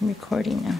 I'm recording now.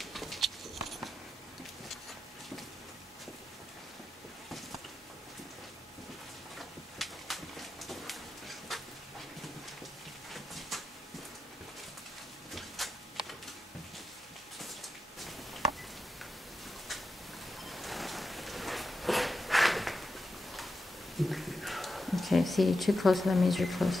Okay, see, too close, that means you're close.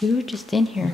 We were just in here.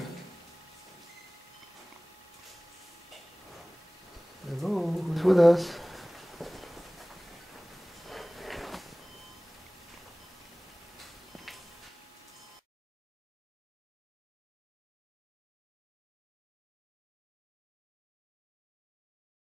Hello, who's with us?